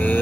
คือ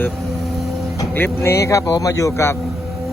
คลิปนี้ครับผมมาอยู่กับ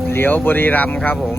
เหลียวบุรีรัมครับผม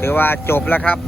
ถือว่าจบแล้วครับ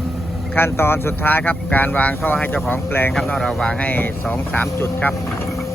ขั้นตอนสุดท้ายครับ การวางท่อให้เจ้าของแปลงครับเนาะเราวางให้ 2 3 จุดครับ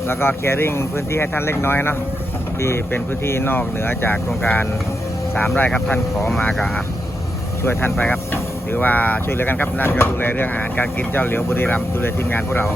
แล้วก็เคลียร์ริงพื้นที่ให้ท่านเล็กน้อยเนาะที่เป็นพื้นที่นอกเหนือจากโครงการ 3 ไร่ครับท่านขอมาก็อะช่วยท่านไปครับหรือว่าช่วยเหลือกันครับนั่นก็ดูแลเรื่องอาหารการกินเจ้าเหลียวบุรีรัมย์ดูแลทีมงานพวกเรา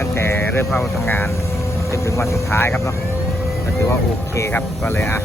ตั้งแต่เริ่มเข้าทำงานจนถึงวันสุดท้ายครับเนาะ ก็ถือว่าโอเคครับก็เลยอะ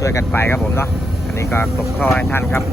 ช่วยๆกันไปครับผมเนาะอันนี้ก็ตกท่อให้ท่านครับ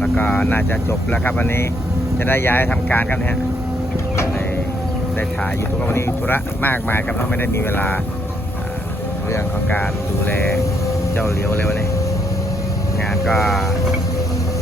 แล้วก็น่าจะจบแล้วครับวันนี้จะได้ย้ายทำการครับเนี่ยได้ได้ถ่ายอยู่ทุกวันนี้ธุระมากมายครับเราไม่ได้มีเวลาเรื่องของการดูแลเจ้าเหลียวเลยวันนี้งานก็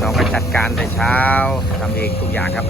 น้องก็จัดการแต่เช้าทำเองทุกอย่างครับ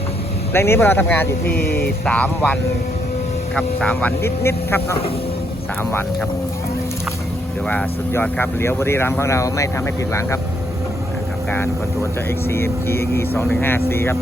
แรงนี้พวกเราทำงานอยู่ที่ 3 วันครับ 3 วันนิดๆครับเนาะสามวันครับ ถือว่าสุดยอดครับเหลียวบรีรัมของเราไม่ทำให้ผิดหวังครับทำการคอนโทรลเจ้า XCMG XE 2 1 5 C ครับ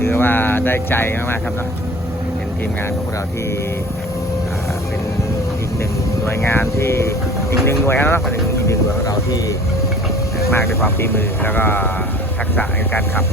ถือว่าได้ใจมากๆครับเนาะเป็นทีมงานของเราที่เป็นอีกหนึ่งหน่วยงานที่อีกหนึ่งหน่วยครับเนาะเป็นอีกหนึ่งหน่วยของเราที่มากด้วยความฝีมือ แล้วก็ทักษะในการขับ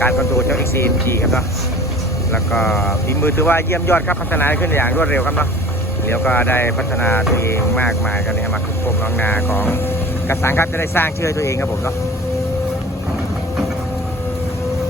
การคอนโทรลเจ้า XCMG ครับเนาะแล้วก็ฝีมือถือว่าเยี่ยมยอดครับพัฒนาขึ้นอย่างรวดเร็วครับเนาะ เดี๋ยวก็ได้พัฒนาตัวเองมากมายกันนะครับมาคุกคมน้องนาของกระสังครับจะได้สร้างเชื่อตัวเองครับผมเนาะ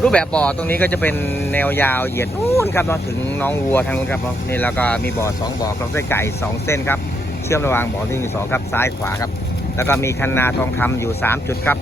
รูปแบบบ่อตรงนี้ก็จะเป็นแนวยาวเหยียดนู่นครับเนาะถึงน้องวัวทางนู้นครับเนาะนี่แล้วก็มีบ่อสองบ่อกลองไส้ไก่สองเส้นครับ เชื่อมระหว่างบ่อที่มีสองครับซ้ายขวาครับ แล้วก็มีคันนาทองคำอยู่ 3 จุดครับ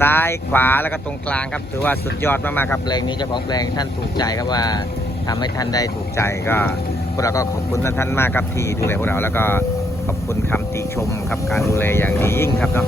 ซ้ายขวาแล้วก็ตรงกลางครับถือว่าสุดยอดมากๆครับแปลงนี้เจ้าของแปลงท่านถูกใจครับว่าทำให้ท่านได้ถูกใจก็ วกเราก็ขอบคุณท่านมากครับที่ดูแลพวกเราแล้วก็ขอบคุณคำติชมครับการดูแลอย่างดียิ่งครับเนาะ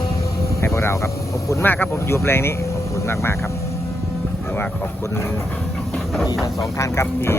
ให้พวกเราครับขอบคุณมากครับผมอยู่แปลงนี้ขอบคุณมากมากครับหรือว่าขอบคุณพี่ทั้งสองท่านครับพี่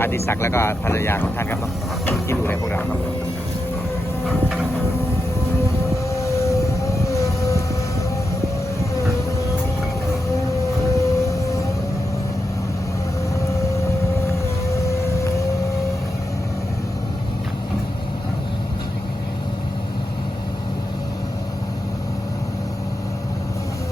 อดิศักดิ์แล้วก็ภรรยาของท่านครับเนาะที่ดูแลพวกเราครับ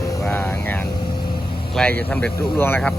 ถือว่างานใกล้จะสำเร็จรุ่ล่วงแล้วครับ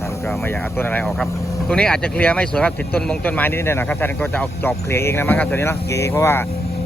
ท่านก็ไม่อยากเอาต้นอะไรออกครับตรงนี้อาจจะเคลียร์ไม่สวยครับติดต้นมงต้นไม้นิดหน่อยนะครับท่านก็จะเอาจอบเคลียร์เองนะมั้งครับตัวนี้เนาะเคลียร์เองเพราะว่า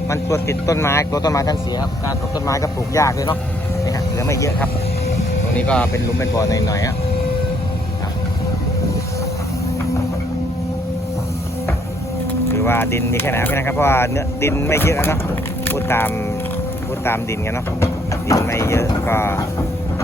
มันตัวติดต้นไม้ตัวต้นไม้ท่านเสียครับการปลูกต้นไม้ก็ปลูกยากเลยเนาะนี่ฮะเหลือไม่เยอะครับ ตรงนี้ก็เป็นหลุมเป็นบ่อหน่อยๆอะอะถือว่าดินมีแค่ไหนแค่นั้นครับเพราะว่าเนื้อดินไม่เยอะเนาะ พูดตามพูดตามดินกันเนาะดินไม่เยอะก็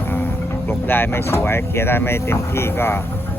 อ่ากลบได้ไม่สวยเคลียร์ได้ไม่เต็มที่ก็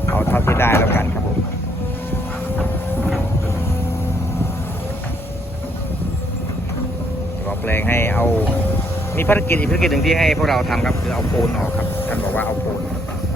เอาเท่าที่ได้แล้วกันครับผมบอกแปลงให้เอามีภารกิจอีกภารกิจหนึ่งที่ให้พวกเราทำครับคือเอาโคนออกครับท่านบอกว่าเอาโคน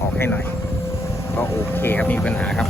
ออกให้หน่อย ก็โอเคครับมีปัญหาครับ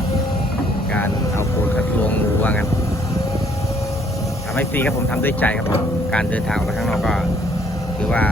การเอาโคนขัดลวงงูว่างั้นำให้ฟรีครับผมทำด้วยใจครับผมการเดินทางออกไปข้างนอกก็ถือว่า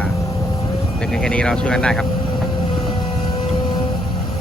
เป็นแค่นี้เราช่วยกันได้ครับ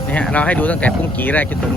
นี่ฮะเราให้ดูตั้งแต่พุ่งกีแรกจนถึง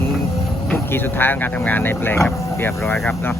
พุ่งกีสุดท้ายของการทำงานในแปลงครับเรียบร้อยครับเนาะ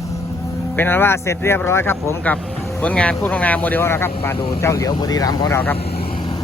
เป็นอันว่าเสร็จเรียบร้อยครับ ผมกับผลงานคู่ทำงานโมเดลของเราครับมาดูเจ้าเหลียวบุรีรัมของเราครับ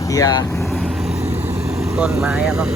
เคลียต้นไม้ครับเนาะ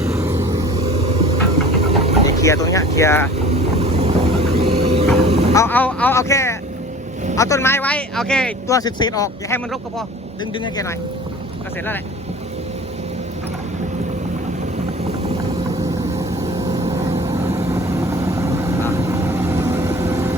เคลียร์ตรงเนี้ยเคลียร์เอาเอาเอาเอาแค่ เอาต้นไม้ไว้เอาแค่ตัวเศษๆออก อย่าให้มันรกก็พอ ดึงดึงให้แกหน่อยก็เสร็จแล้วแหละ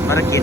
ภารกิจ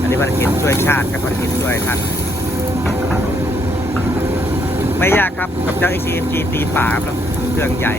อันนี้ภารกิจช่วยชาติกับภารกิจช่วยท่าน ไม่ยากครับกับเจ้า XCMG ตีป่าครับแล้วเครื่องใหญ่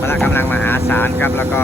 พละกำลังมหาศาลครับ แล้วก็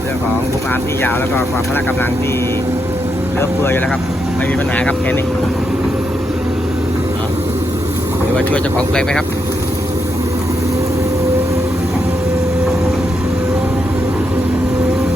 เรื่องของบุกอารที่ยาวแล้วก็ความพละกำลังที่เหลือเฟืออยู่แล้วครับ ไม่มีปัญหาครับแค่นี้เดี๋ยวมาช่วยเจ้าของเพลงไหมครับ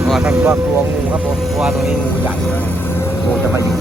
ก็ถ้ากลัวงูครับผมกลัวตรงนี้งูใหญ่งูจะมายิ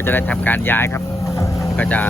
เขาจะได้ทำการย้ายครับ ก็จะ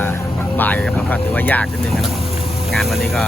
บ่ายครับก็ถือว่ายากนิดนึงนะครับงานวันนี้ก็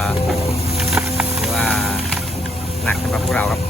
ถือว่าหนักสำหรับพวกเราครับ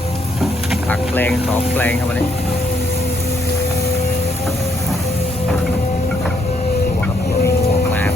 ปักแปลงสองแปลงครับวันนี้ตัวครับตัวมหัวมาครับ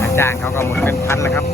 ค่าจ้างเขาก็หมดเป็นพันแล้วครับ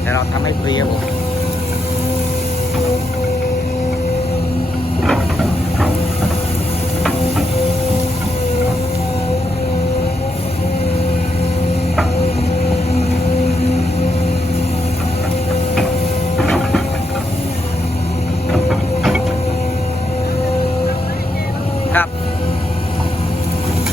แต่เราทำให้ฟรีครับผม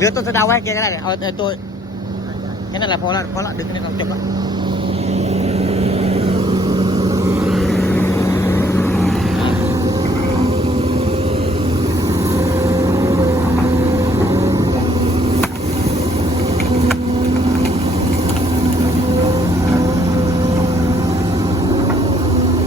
เหลือต้นสะเดาไว้ให้แกก็ได้เนี่ยเอาเอาตัวแค่นั้นแหละพอละพอละดึงนี่เราจบละ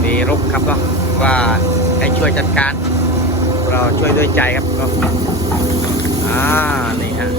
มีรบครับเนาะว่าให้ช่วยจัดการ เราช่วยด้วยใจครับเนาะ อ่า นี่ฮะ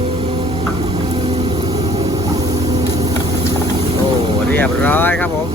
โอ้ เรียบร้อยครับผม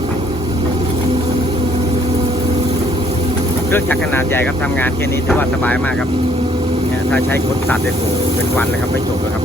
เครื่องจักรขนาดใหญ่ครับทำงานแค่นี้ถือว่าสบายมากครับถ้าใช้ขนสัตว์เนี่ยเป็นวันเลยครับไม่จบเลยครับ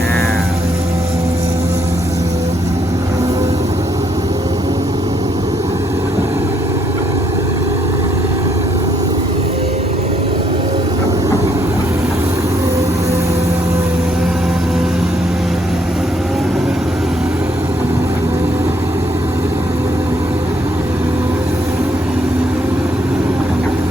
อ่า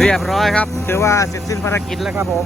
เรียบร้อยครับ ถือ ว่าเสร็จสิ้นภารกิจแล้วครับผม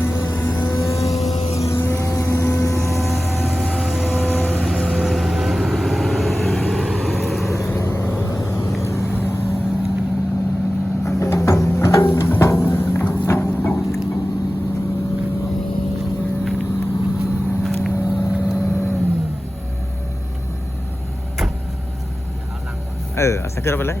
เออเอาใส่ขึ้นรถไปเลย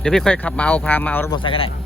เดี๋ยวพี่ค่อยขับมาเอาพามาเอารถมอเตอร์ไซค์ก็ได้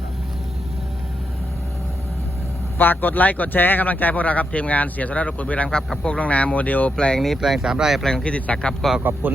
ฝากกดไลค์กดแชร์ให้กำลังใจพวกเราครับทีมงานเสียสระรถปุบุรีรัมย์ครับกับพวกน้องนาโมเดลแปลงนี้แปลงสามไร่แปลงของกิติศักดิ์ครับก็ขอบคุณ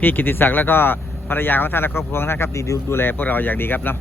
พี่กิติศักดิ์แล้วก็ภรรยาของท่านและครอบครัวของท่านครับดีดูดูแลพวกเราอย่างดีครับเนาะ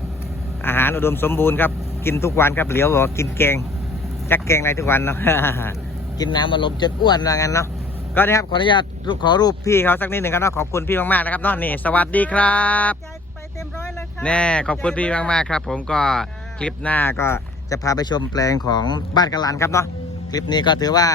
อาหารอุดมสมบูรณ์ครับกินทุกวันครับเหลียวบอกว่ากินแกงจักแกงอะไรทุกวันเนาะกินน้ำมาลมจนอ้วนว่างั้นเนาะก็นี่ครับขออนุญาตขอรูปพี่เขาสักนิดหนึ่งครับเนาะขอบคุณพี่มากๆนะครับเนาะนี่สวัสดีครับใจไปเต็มร้อยเลยค่ะแน่ขอบคุณพี่มากมากๆครับ ผมก็คลิปหน้าก็ จะพาไปชมแปลงของบ้านกะลันครับเนาะคลิปนี้ก็ถือว่า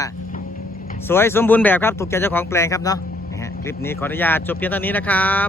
สวยสมบูรณ์แบบครับถูกใจเจ้าของแปลงครับเนาะนะฮะคลิปนี้ขออนุญาตจบเพียงเท่านี้นะครับ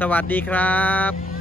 สวัสดีครับ